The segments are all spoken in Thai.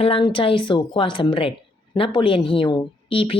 พลังใจสู่ความสำเร็จ นโปเลียนฮิล EP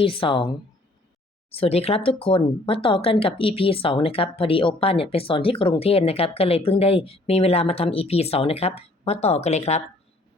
2 สวัสดีครับทุกคน มาต่อกันกับ EP 2 นะครับ พอดีโอป้าเนี่ยไปสอนที่กรุงเทพนะครับ ก็เลยเพิ่งได้มีเวลามาทำ EP 2 นะครับ มาต่อกันเลยครับ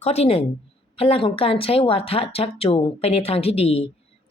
ข้อที่ 1 พลังของการใช้วาทะชักจูงไปในทางที่ดี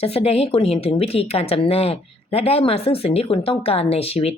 จะแสดงให้คุณเห็นถึงวิธีการจำแนก และได้มาซึ่งสิ่งที่คุณต้องการในชีวิต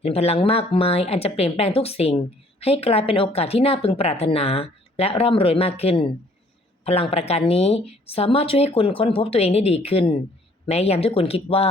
เป็นพลังมากมายอันจะเปลี่ยนแปลงทุกสิ่ง ให้กลายเป็นโอกาสที่น่าพึงปรารถนา และร่ำรวยมากขึ้น พลังประการนี้สามารถช่วยให้คุณค้นพบตัวเองได้ดีขึ้น แม้ยามที่คุณคิดว่า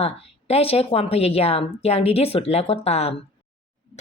ได้ใช้ความพยายามอย่างดีที่สุดแล้วก็ตาม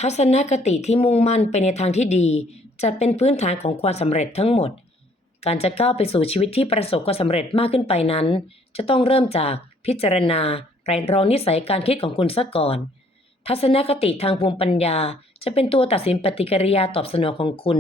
ทัศนคติที่มุ่งมั่นไปในทางที่ดี จะเป็นพื้นฐานของความสำเร็จทั้งหมด การจะก้าวไปสู่ชีวิตที่ประสบความสำเร็จมากขึ้นไปนั้น จะต้องเริ่มจากพิจารณาไตรตรองนิสัยการคิดของคุณซะก่อน ทัศนคติทางภูมิปัญญา จะเป็นตัวตัดสินปฏิกิริยาตอบสนองของคุณ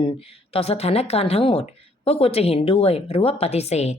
ต่อสถานการณ์ทั้งหมด ว่าควรจะเห็นด้วยหรือว่าปฏิเสธ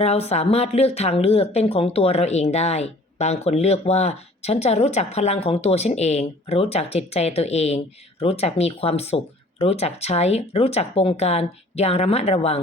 เราสามารถเลือกทางเลือกเป็นของตัวเราเองได้ บางคนเลือกว่าฉันจะรู้จักพลังของตัวฉันเอง รู้จักจิตใจตัวเอง รู้จักมีความสุข รู้จักใช้ รู้จักปงการอย่างระมัดระวัง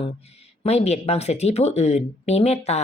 ไม่เบียดบังสิทธิผู้อื่น มีเมตตา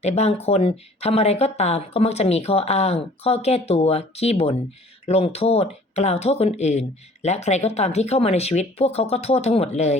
แต่บางคนทำอะไรก็ตามก็มักจะมีข้ออ้าง ข้อแก้ตัว ขี้บน่นลงโทษ กล่าวโทษคนอื่น และใครก็ตามที่เข้ามาในชีวิต พวกเขาก็โทษทั้งหมดเลย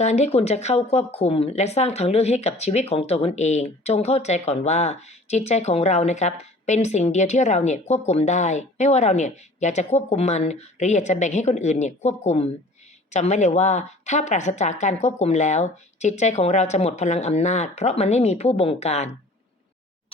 การที่คุณจะเข้าควบคุม และสร้างทางเลือกให้กับชีวิตของตัวคุณเอง จงเข้าใจก่อนว่าจิตใจของเรานะครับ เป็นสิ่งเดียวที่เราเนี่ยควบคุมได้ ไม่ว่าเราเนี่ยอยากจะควบคุมมัน หรืออยากจะแบ่งให้คนอื่นเนี่ยควบคุมจำไว้เลยว่าถ้าปราศจากการควบคุมแล้ว จิตใจของเราจะหมดพลังอำนาจ เพราะมันไม่มีผู้บงการ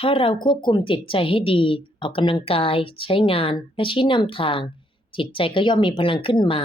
ถ้าเราควบคุมจิตใจให้ดี ออกกำลังกาย ใช้งานและชี้นำทาง จิตใจก็ย่อมมีพลังขึ้นมา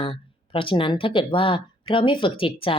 เพราะฉะนั้นถ้าเกิดว่า เราไม่ฝึกจิตใจ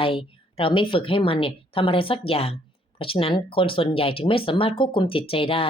เราไม่ฝึกให้มันเนี่ยทำอะไรสักอย่าง เพราะฉะนั้นคนส่วนใหญ่ถึงไม่สามารถควบคุมจิตใจได้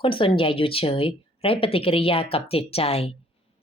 คนส่วนใหญ่อยู่เฉย ไร้ปฏิกิริยากับจิตใจ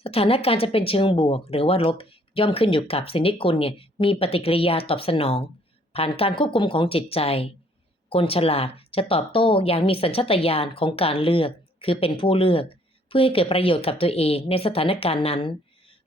สถานการณ์จะเป็นเชิงบวก หรือว่าลบย่อมขึ้นอยู่กับสิ่งที่คุณเนี่ยมีปฏิกิริยาตอบสนอง ผ่านการควบคุมของจิตใจ คนฉลาดจะตอบโต้อย่างมีสัญชาตญาณของการเลือก คือเป็นผู้เลือก เพื่อให้เกิดประโยชน์กับตัวเองในสถานการณ์นั้น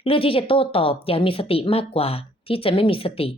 เลือกที่จะโต้ตอบอย่างมีสติมากกว่า ที่จะไม่มีสติ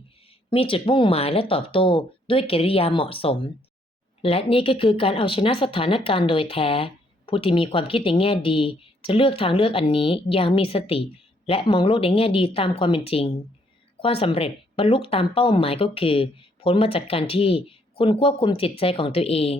มีจุดมุ่งหมายและตอบโต้ด้วยกิริยาเหมาะสม และนี่ก็คือการเอาชนะสถานการณ์โดยแท้ ผู้ที่มีความคิดในแง่ดี จะเลือกทางเลือกอันนี้อย่างมีสติ และมองโลกในแง่ดีตามความเป็นจริง ความสำเร็จบรรลุตามเป้าหมายก็คือ ผลมาจากการที่คุณควบคุมจิตใจของตัวเอง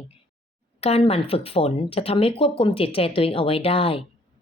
การหมั่นฝึกฝนจะทำให้ควบคุมจิตใจตัวเองเอาไว้ได้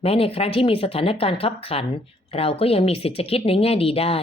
แม้ในครั้งที่มีสถานการณ์ขับขัน เราก็ยังมีสิทธิ์จะคิดในแง่ดีได้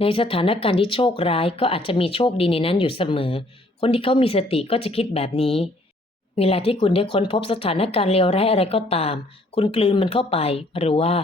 ในสถานการณ์ที่โชคร้ายก็อาจจะมีโชคดีในนั้นอยู่เสมอ คนที่เขามีสติก็จะคิดแบบนี้ เวลาที่คุณได้ค้นพบสถานการณ์เลวร้ายอะไรก็ตาม คุณกลืนมันเข้าไป หรือว่า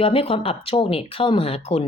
ยอมให้ความอับโชคเนี่ยเข้ามาหาคุณ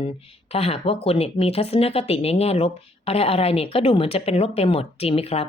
ถ้าหากว่าคุณเนี่ยมีทัศนคติในแง่ลบ อะไรๆเนี่ยก็ดูเหมือนจะเป็นลบไปหมดจริงไหมครับ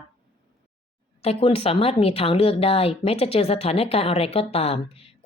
แต่คุณสามารถมีทางเลือกได้ แม้จะเจอสถานการณ์อะไรก็ตาม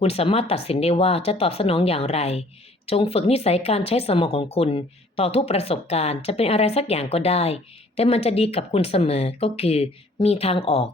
คุณสามารถตัดสินได้ว่าจะตอบสนองอย่างไร จงฝึกนิสัยการใช้สมองของคุณ ต่อทุกประสบการณ์จะเป็นอะไรสักอย่างก็ได้ แต่มันจะดีกับคุณเสมอก็คือ มีทางออก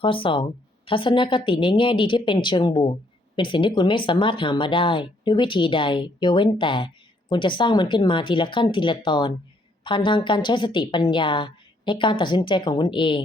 ข้อ 2. ทัศนคติในแง่ดีที่เป็นเชิงบวก เป็นสิ่งที่คุณไม่สามารถหามาได้ ด้วยวิธีใดยกเว้นแต่ คุณจะสร้างมันขึ้นมาทีละขั้นทีละตอน ผ่านทางการใช้สติปัญญา ในการตัดสินใจของคุณเอง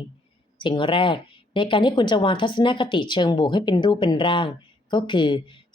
สิ่งแรก ในการที่คุณจะวางทัศนคติเชิงบวกให้เป็นรูปเป็นร่าง ก็คือ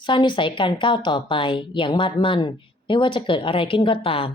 สร้างนิสัยการก้าวต่อไปอย่างมัดมั่น ไม่ว่าจะเกิดอะไรขึ้นก็ตาม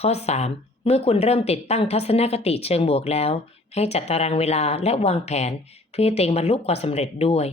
ข้อ 3. เมื่อคุณเริ่มติดตั้งทัศนคติเชิงบวกแล้ว ให้จัดตารางเวลาและวางแผนเพื่อให้ตัวเองบรรลุความสำเร็จด้วย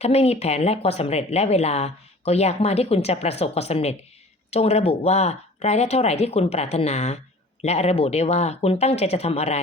ถ้าไม่มีแผนและความสำเร็จและเวลาก็ยากมากที่คุณจะประสบความสำเร็จ จงระบุว่ารายได้เท่าไหร่ที่คุณปรารถนา และระบุได้ว่าคุณตั้งใจจะทำอะไร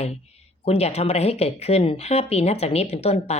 คุณอยากทำอะไรให้เกิดขึ้น 5 ปีนับจากนี้เป็นต้นไป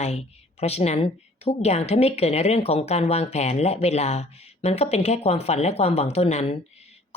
เพราะฉะนั้น ทุกอย่างถ้าไม่เกิดในเรื่องของการวางแผนและเวลา มันก็เป็นแค่ความฝันและความหวังเท่านั้น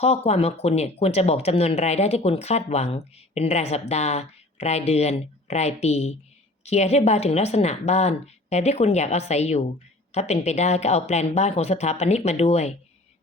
ข้อความของคุณเนี่ยควรจะบอกจำนวนรายได้ที่คุณคาดหวัง เป็นรายสัปดาห์ รายเดือน รายปี เขียนอธิบายถึงลักษณะบ้านแบบที่คุณอยากอาศัยอยู่ ถ้าเป็นไปได้ก็เอาแปลนบ้านของสถาปนิกมาด้วย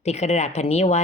ติดกระดาษแผ่นนี้ไว้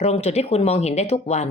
ตรงจุดที่คุณมองเห็นได้ทุกวัน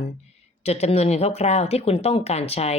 จดจำนวนเงินคร่าวๆ ที่คุณต้องการใช้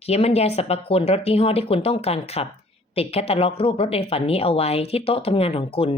เขียนบรรยายสรรพคุณรถยี่ห้อที่คุณต้องการขับ ติดแคตตาล็อกรูปรถในฝันนี้เอาไว้ที่โต๊ะทำงานของคุณ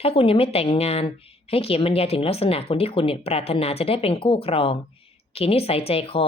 ถ้าคุณยังไม่แต่งงาน ให้เขียนบรรยายถึงลักษณะคนที่คุณเนี่ยปรารถนาจะได้เป็นคู่ครอง เขียนนิสัยใจคอ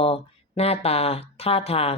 หน้าตา ท่าทาง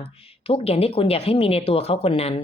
ทุกอย่างที่คุณอยากให้มีในตัวเขาคนนั้น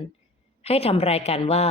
ให้ทำรายการว่า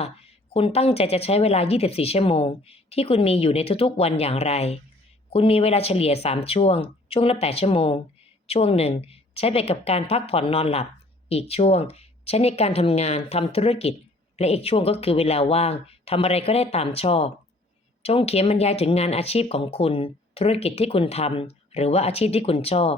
คุณตั้งใจจะใช้เวลา 24 ชั่วโมง ที่คุณมีอยู่ในทุกๆ วันอย่างไร คุณมีเวลาเฉลี่ย 3 ช่วง ช่วงละ 8 ชั่วโมง ช่วงหนึ่งใช้ไปกับการพักผ่อนนอนหลับ อีกช่วง ใช้ในการทำงานทำธุรกิจ และอีกช่วงก็คือเวลาว่างทำอะไรก็ได้ตามชอบ จงเขียนบรรยายถึงงานอาชีพของคุณ ธุรกิจที่คุณทำหรือว่าอาชีพที่คุณชอบ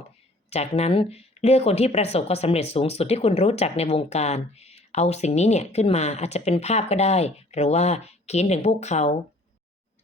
จากนั้นเลือกคนที่ประสบความสำเร็จสูงสุดที่คุณรู้จักในวงการ เอาสิ่งนี้เนี่ยขึ้นมาอาจจะเป็นภาพก็ได้ หรือว่าเขียนถึงพวกเขา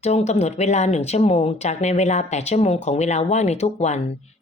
จงกำหนดเวลาหนึ่งชั่วโมง จากในเวลา 8 ชั่วโมงของเวลาว่างในทุกวัน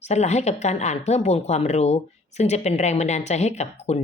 สละให้กับการอ่านเพิ่มพูนความรู้ ซึ่งจะเป็นแรงบันดาลใจให้กับคุณ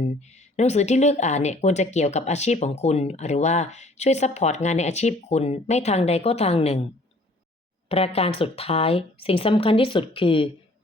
หนังสือที่เลือกอ่านเนี่ยควรจะเกี่ยวกับอาชีพของคุณ หรือว่าช่วยซัพพอร์ตงานในอาชีพคุณไม่ทางใดก็ทางหนึ่ง ประการสุดท้าย สิ่งสำคัญที่สุดคือ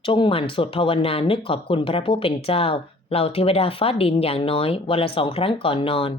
จงหมั่นสวดภาวนานึกขอบคุณพระผู้เป็นเจ้าเหล่าเทวดาฟ้าดินอย่างน้อยวันละสองครั้งก่อนนอน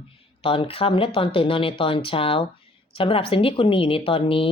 ตอนค่ำและตอนตื่นนอนในตอนเช้าสำหรับสิ่งที่คุณมีอยู่ในตอนนี้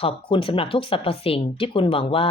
ขอบคุณสำหรับทุกสรรพสิ่งที่คุณหวังว่า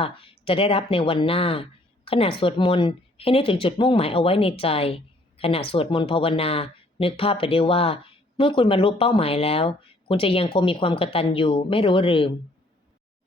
จะได้รับในวันหน้า ขณะสวดมนต์ให้นึกถึงจุดมุ่งหมายเอาไว้ในใจ ขณะสวดมนต์ภาวนา นึกภาพไปได้ว่า เมื่อคุณบรรลุเป้าหมายแล้ว คุณจะยังคงมีความกระตัญญูไม่รู้ลืม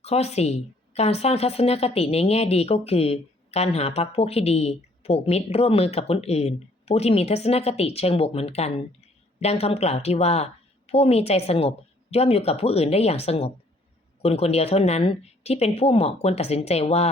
ข้อ 4. การสร้างทัศนคติในแง่ดีก็คือ การหาพักพวกที่ดี ผูกมิตรร่วมมือกับคนอื่น ผู้ที่มีทัศนคติเชิงบวกเหมือนกัน ดังคำกล่าวที่ว่า ผู้มีใจสงบย่อมอยู่กับผู้อื่นได้อย่างสงบ คุณคนเดียวเท่านั้นที่เป็นผู้เหมาะควรตัดสินใจว่า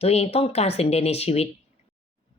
ตัวเองต้องการสิ่งใดในชีวิต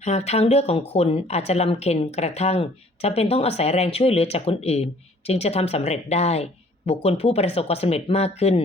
หากทางเลือกของคุณอาจจะลำเค็ญกระทั่งจำเป็นต้องอาศัยแรงช่วยเหลือจากคนอื่น จึงจะทำสำเร็จได้ บุคคลผู้ประสบความสำเร็จมากขึ้น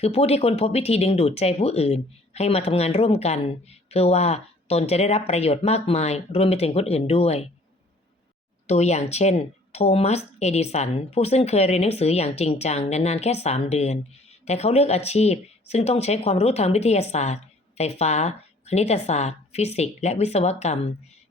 คือผู้ที่ค้นพบวิธีดึงดูดใจผู้อื่น ให้มาทำงานร่วมกัน เพื่อว่าตนจะได้รับประโยชน์มากมาย รวมไปถึงคนอื่นด้วย ตัวอย่างเช่น โทมัส เอดิสัน ผู้ซึ่งเคยเรียนหนังสืออย่างจริงจังนานๆแค่ 3 เดือน แต่เขาเลือกอาชีพซึ่งต้องใช้ความรู้ทางวิทยาศาสตร์ ไฟฟ้า คณิตศาสตร์ ฟิสิกส์และวิศวกรรม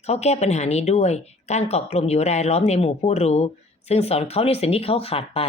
เขาแก้ปัญหานี้ด้วย การเกาะกลุ่มอยู่รายล้อมในหมู่ผู้รู้ ซึ่งสอนเขาในสิ่งที่เขาขาดไป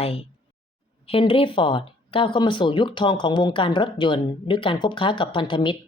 เฮนรี่ฟอร์ดก้าวเข้ามาสู่ยุคทองของวงการรถยนต์ ด้วยการคบค้ากับพันธมิตร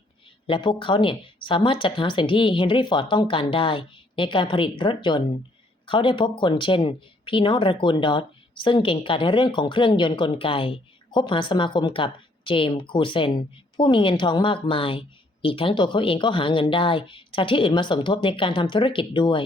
และพวกเขาเนี่ยสามารถจัดหาสิ่งที่เฮนรี่ฟอร์ดต้องการได้ ในการผลิตรถยนต์ เขาได้พบคนเช่น พี่น้องตระกูลดอตซึ่งเก่งกาจในเรื่องของเครื่องยนต์กลไก คบหาสมาคมกับเจมส์คูเซน ผู้มีเงินทองมากมาย อีกทั้งตัวเขาเองก็หาเงินได้ จากที่อื่นมาสมทบในการทำธุรกิจด้วย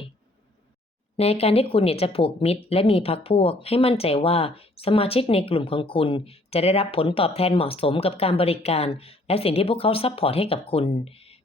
ในการที่คุณเนี่ยจะผูกมิตร และมีพักพวก ให้มั่นใจว่าสมาชิกในกลุ่มของคุณ จะได้รับผลตอบแทนเหมาะสมกับการบริการ และสิ่งที่พวกเขาซัพพอร์ตให้กับคุณ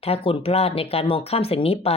ถ้าคุณพลาดในการมองข้ามสิ่งนี้ไป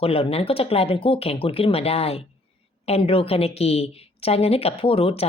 คนเหล่านั้นก็จะกลายเป็นคู่แข่งคุณขึ้นมาได้แอนดรูคาเนกีจ่ายเงินให้กับผู้รู้ใจ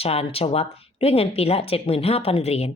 ชาญชวับด้วยเงินปีละ 75,000 เหรียญ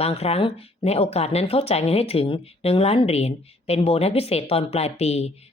บางครั้งในโอกาสนั้นเขาจ่ายเงินให้ถึง 1 ล้านเหรียญเป็นโบนัสพิเศษตอนปลายปี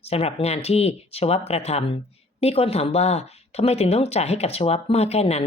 สำหรับงานที่ชวับกระทำมีคนถามว่าทำไมถึงต้องจ่ายให้กับชวับมากแค่นั้น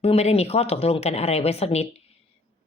เมื่อไม่ได้มีข้อตกลงกันอะไรไว้สักนิด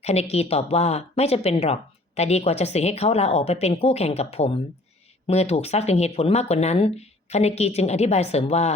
คาเนกีตอบว่าไม่จะเป็นหรอก แต่ดีกว่าจะสื่อให้เขาลาออกไปเป็นคู่แข่งกับผม เมื่อถูกซักถึงเหตุผลมากกว่านั้นคาเนกีจึงอธิบายเสริมว่า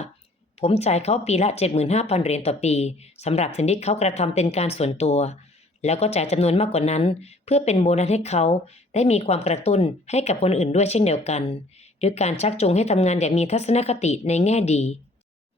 ผมจ่ายเขาปีละ 75,000เหรียญต่อปีสำหรับสิ่งที่เขากระทำเป็นการส่วนตัว แล้วก็จ่ายจำนวนมากกว่านั้น เพื่อเป็นโบนัสให้เขาได้มีความกระตุ้นให้กับคนอื่นด้วยเช่นเดียวกัน ด้วยการชักจูงให้ทำงานอย่างมีทัศนคติในแง่ดี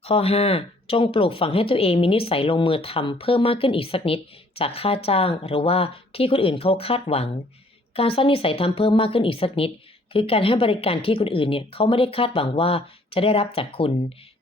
ข้อ 5 จงปลูกฝังให้ตัวเองมีนิสัยลงมือทำเพิ่มมากขึ้นอีกสักนิด จากค่าจ้างหรือว่าที่คนอื่นเขาคาดหวัง การสร้างนิสัยทำเพิ่มมากขึ้นอีกสักนิด คือการให้บริการที่คนอื่นเนี่ยเขาไม่ได้คาดหวังว่าจะได้รับจากคุณ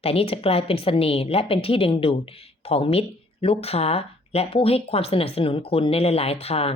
แต่นี่จะกลายเป็นเสน่ห์และเป็นที่ดึงดูดของมิตร ลูกค้า และผู้ให้ความสนับสนุนคุณในหลาย ๆ ทาง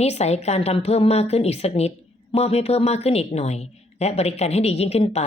นิสัยการทำเพิ่มมากขึ้นอีกสักนิด มอบให้เพิ่มมากขึ้นอีกหน่อย และบริการให้ดียิ่งขึ้นไป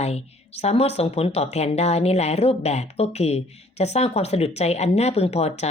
สามารถส่งผลตอบแทนได้ในหลายรูปแบบก็คือ จะสร้างความสะดุดใจอันน่าพึงพอใจ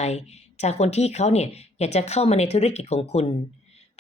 จากคนที่เขาเนี่ยอยากจะเข้ามาในธุรกิจของคุณ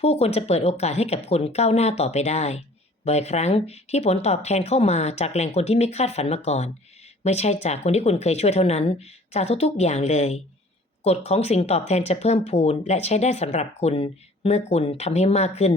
ผู้คนจะเปิดโอกาสให้กับคุณก้าวหน้าต่อไปได้ บ่อยครั้งที่ผลตอบแทนเข้ามาจากแหล่งคนที่ไม่คาดฝันมาก่อน ไม่ใช่จากคนที่คุณเคยช่วยเท่านั้น จากทุกๆอย่างเลย กฎของสิ่งตอบแทนจะเพิ่มพูนและใช้ได้สำหรับคุณ เมื่อคุณทำให้มากขึ้น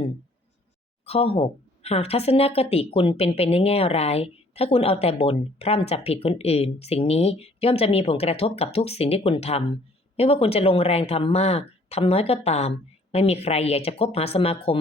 ข้อ 6 หากทัศนคติคุณเป็นไปในแง่ร้าย ถ้าคุณเอาแต่บน่นพร่ำจับผิดคนอื่น สิ่งนี้ย่อมจะมีผลกระทบกับทุกสิ่งที่คุณทำไม่ว่าคุณจะลงแรงทำมากทำน้อยก็ตาม ไม่มีใครอยากจะคบหาสมาคม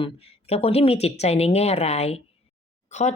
กับคนที่มีจิตใจในแง่ร้าย ข้อ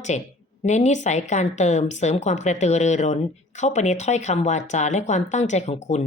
เน้นนิสัยการเติมเสริมความกระตือรือร้น เข้าไปในถ้อยคำวาจาและความตั้งใจของคุณ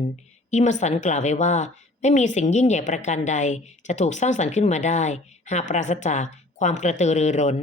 อิมสันกล่าวไว้ว่า ไม่มีสิ่งยิ่งใหญ่ประการใด จะถูกสร้างสรรค์ขึ้นมาได้ หากปราศจากความกระตือรือร้น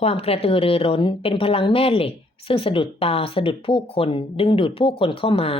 ความกระตือรือร้นเป็นพลังแม่เหล็ก ซึ่งสะดุดตาสะดุดผู้คน ดึงดูดผู้คนเข้ามา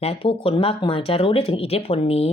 และผู้คนมากมายจะรู้ได้ถึงอิทธิพลนี้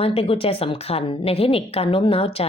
มันเป็นกุญแจสำคัญในเทคนิคการโน้มน้าวใจ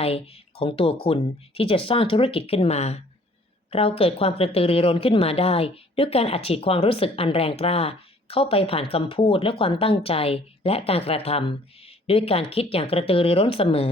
ของตัวคุณที่จะสร้างธุรกิจขึ้นมา เราเกิดความกระตือรือร้นขึ้นมาได้ ด้วยการอัดฉีดความรู้สึกอันแรงกล้า เข้าไปผ่านคำพูดและความตั้งใจและการกระทำด้วยการคิดอย่างกระตือรือร้นเสมอ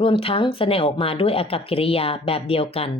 รวมทั้งแสดงออกมาด้วยอากับกิริยาแบบเดียวกัน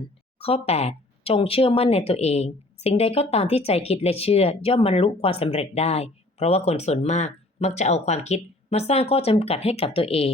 ข้อ 8 จงเชื่อมั่นในตัวเอง สิ่งใดก็ตามที่ใจคิดและเชื่อย่อมบรรลุความสำเร็จได้ เพราะว่าคนส่วนมากมักจะเอาความคิดมาสร้างข้อจำกัดให้กับตัวเอง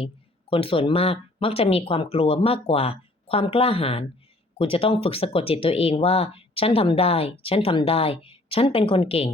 คนส่วนมากมักจะมีความกลัวมากกว่า ความกล้าหาญคุณจะต้องฝึกสะกดจิตตัวเองว่า ฉันทำได้ ฉันทำได้ ฉันเป็นคนเก่ง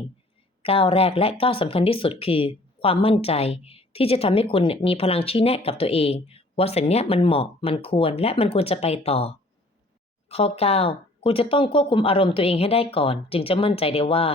ก้าวแรกและก้าวสำคัญที่สุดคือ ความมั่นใจ ที่จะทำให้คุณมีพลังชี้แนะกับตัวเอง ว่าสิ่งนี้มันเหมาะมันควรและมันควรจะไปต่อ ข้อ 9 คุณจะต้องควบคุมอารมณ์ตัวเองให้ได้ก่อน จึงจะมั่นใจได้ว่า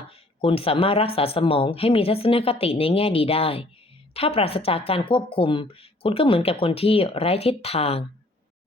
คุณสามารถรักษาสมองให้มีทัศนคติในแง่ดีได้ ถ้าปราศจากการควบคุม คุณก็เหมือนกับคนที่ไร้ทิศทาง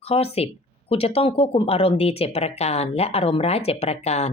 ข้อ 10 คุณจะต้องควบคุมอารมณ์ดีเจ็ดประการ และอารมณ์ร้ายเจ็ดประการ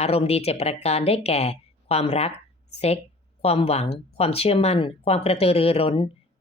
อารมณ์ดีเจ็ดประการได้แก่ ความรัก เซ็ก ความหวัง ความเชื่อมั่น ความกระตือรือร้น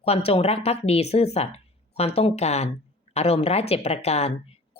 ความจงรักภักดีซื่อสัตย์ความต้องการ อารมณ์ร้ายเจ็ดประการ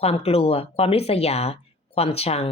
ความกลัว ความริษยา ความชัง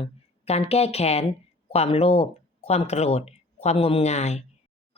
การแก้แค้น ความโลภความโกรธ ความงมงาย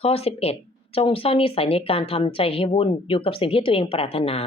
ข้อ 11 จงสร้างนิสัยในการทำใจให้วุ่นอยู่กับสิ่งที่ตัวเองปรารถนา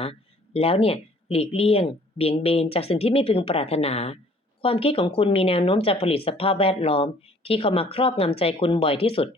แล้วเนี่ยหลีกเลี่ยง เบี่ยงเบนจากสิ่งที่ไม่พึงปรารถนา ความคิดของคุณมีแนวโน้มจะผลิตสภาพแวดล้อม ที่เข้ามาครอบงำใจคุณบ่อยที่สุด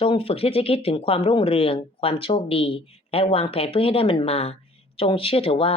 จงฝึกที่จะคิดถึงความรุ่งเรือง ความโชคดี และวางแผนเพื่อให้ได้มันมา จงเชื่อเถอะว่า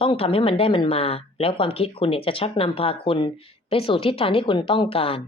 ต้องทำให้มันได้มันมา แล้วความคิดคุณเนี่ยจะชักนำพาคุณ ไปสู่ทิศทางที่คุณต้องการ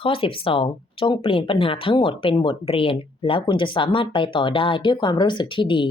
ข้อ 12 จงเปลี่ยนปัญหาทั้งหมดเป็นบทเรียน แล้วคุณจะสามารถไปต่อได้ด้วยความรู้สึกที่ดี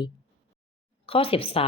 ข้อ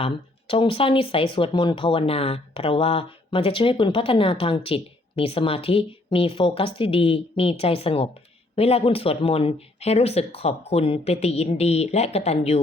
13 จงสร้างนิสัยสวดมนต์ภาวนา เพราะว่ามันจะช่วยให้คุณพัฒนาทางจิต มีสมาธิ มีโฟกัสที่ดี มีใจสงบ เวลาคุณสวดมนต์ให้รู้สึกขอบคุณปิติยินดี และกตัญญู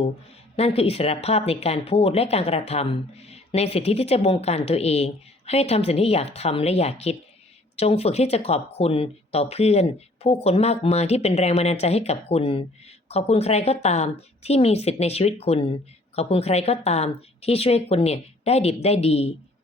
นั่นคืออิสรภาพในการพูดและการกระทำในสิทธิที่จะบงการตัวเอง ให้ทำสิ่งที่อยากทำและอยากคิด จงฝึกที่จะขอบคุณต่อเพื่อน ผู้คนมากมายที่เป็นแรงบันดาลใจให้กับคุณ ขอบคุณใครก็ตามที่มีสิทธิ์ในชีวิตคุณ ขอบคุณใครก็ตามที่ช่วยคุณเนี่ยได้ดิบได้ดี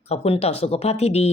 ขอบคุณต่อสุขภาพที่ดี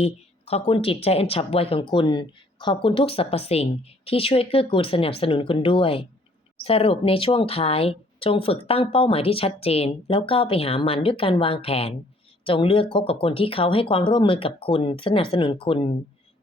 ขอบคุณจิตใจอันฉับไวของคุณ ขอบคุณทุกสรรพสิ่งที่ช่วยเกื้อกูลสนับสนุนคุณด้วย สรุปในช่วงท้าย จงฝึกตั้งเป้าหมายที่ชัดเจน แล้วก้าวไปหามันด้วยการวางแผน จงเลือกคบกับคนที่เขาให้ความร่วมมือกับคุณ สนับสนุนคุณ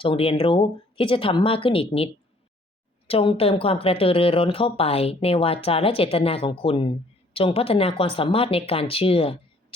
จงเรียนรู้ที่จะทำมากขึ้นอีกนิด จงเติมความกระตือรือร้นเข้าไปในวาจาและเจตนาของคุณ จงพัฒนาความสามารถในการเชื่อ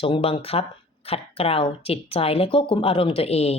จงบังคับ ขัดเกลาจิตใจและควบคุมอารมณ์ตัวเอง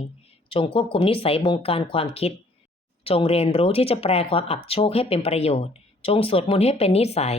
จงควบคุมนิสัยบงการความคิด จงเรียนรู้ที่จะแปลความอับโชคให้เป็นประโยชน์ จงสวดมนต์ให้เป็นนิสัย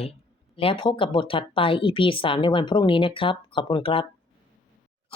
แล้วพบกับบทถัดไป EP 3 ในวันพรุ่งนี้นะครับ ขอบคุณครับ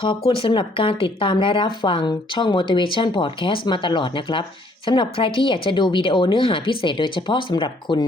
ขอบคุณสำหรับการติดตามและรับฟังช่อง Motivation Podcast มาตลอดนะครับสำหรับใครที่อยากจะดูวิดีโอเนื้อหาพิเศษโดยเฉพาะสำหรับคุณ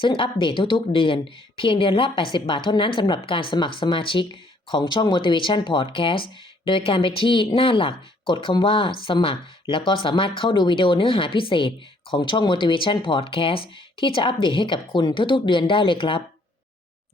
ซึ่งอัปเดตทุกๆ เดือน เพียงเดือนละ 80 บาทเท่านั้นสำหรับการสมัครสมาชิกของช่อง Motivation Podcast โดยการไปที่หน้าหลักกดคำว่าสมัคร แล้วก็สามารถเข้าดูวิดีโอเนื้อหาพิเศษ ของช่อง Motivation Podcast ที่จะอัปเดตให้กับคุณทุกๆเดือนได้เลยครับ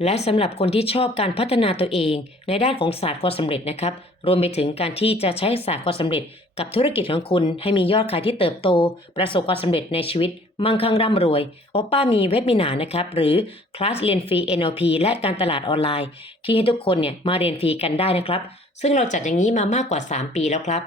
และสำหรับคนที่ชอบการพัฒนาตัวเอง ในด้านของศาสตร์ความสำเร็จนะครับ รวมไปถึงการที่จะใช้ศาสตร์ความสำเร็จ กับธุรกิจของคุณ ให้มียอดขายที่เติบโต ประสบความสำเร็จในชีวิต มั่งคั่งร่ำรวยโอป้ามีเว็บมินานะครับหรือคลาสเรียนฟรี NLP และการตลาดออนไลน์ ที่ให้ทุกคนเนี่ยมาเรียนฟรีกันได้นะครับ ซึ่งเราจัดอย่างนี้มามากกว่า 3 ปีแล้วครับ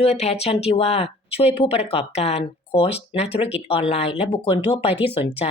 ด้วยแพชชั่นที่ว่าช่วยผู้ประกอบการ โค้ชนักธุรกิจออนไลน์ และบุคคลทั่วไปที่สนใจ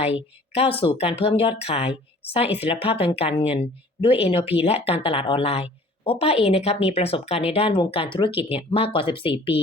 ก้าวสู่การเพิ่มยอดขาย สร้างอิสรภาพทางการเงิน ด้วย NLP และการตลาดออนไลน์โอป้าเองนะครับมีประสบการณ์ในด้านวงการธุรกิจเนี่ยมากกว่า 14 ปี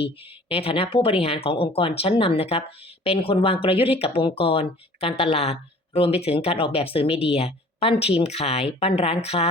ในฐานะผู้บริหารขององค์กรชั้นนำนะครับ เป็นคนวางกลยุทธ์ให้กับองค์กร การตลาด รวมไปถึงการออกแบบสื่อมีเดีย ปั้นทีมขาย ปั้นร้านค้า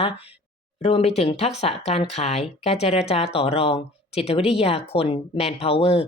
รวมไปถึงทักษะการขาย การเจรจาต่อรอง จิตวิทยาคน แมนพาวเวอร์